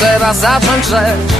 chyba zacząć rzecz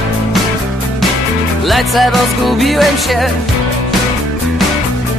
Lecę, bo zgubiłem się.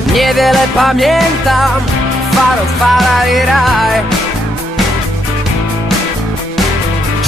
Niewiele pamiętam Faro, fara i raj.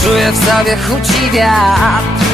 Czuję w sobie chuci wiatr.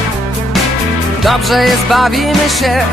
Dobrze jest, bawimy się.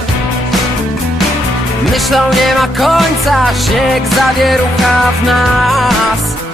Myślą nie ma końca Śnieg zawierucha w nas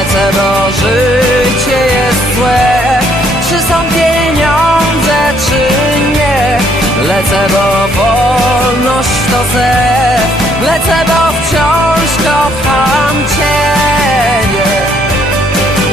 Lecę, bo życie jest złe. Czy są pieniądze, czy nie? Lecę, bo wolność to zew Lecę, bo wciąż kocham Ciebie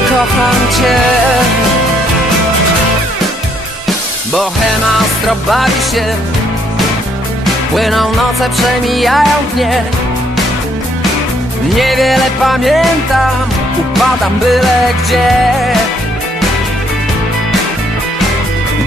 Kocham Cię. Bohema ostro bawi się. Płyną noce, przemijają dnie. Niewiele pamiętam Upadam byle gdzie.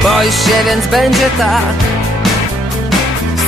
Boisz się, więc będzie tak.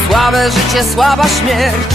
Słabe życie, słaba śmierć.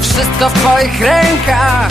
Wszystko w twoich rękach.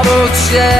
Obudź się.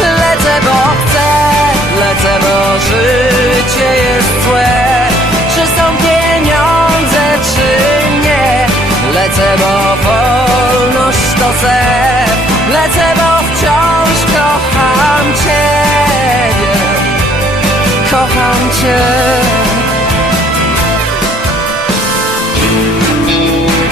Lecę, bo chcę Lecę, bo życie jest złe. Czy są pieniądze, czy nie? Lecę, bo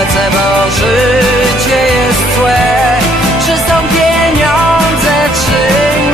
lecę, bo życie jest złe. Czy są pieniądze, czy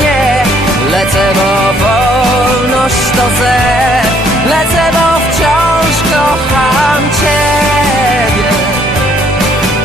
nie? Lecę, bo wolność to zew Lecę, bo wciąż kocham Ciebie.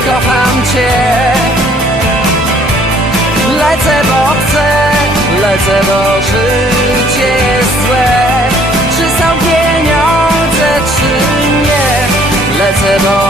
Kocham Cię Lecę, bo chcę, lecę, bo życie jest złe. Czy są pieniądze, czy nie? Lecę, bo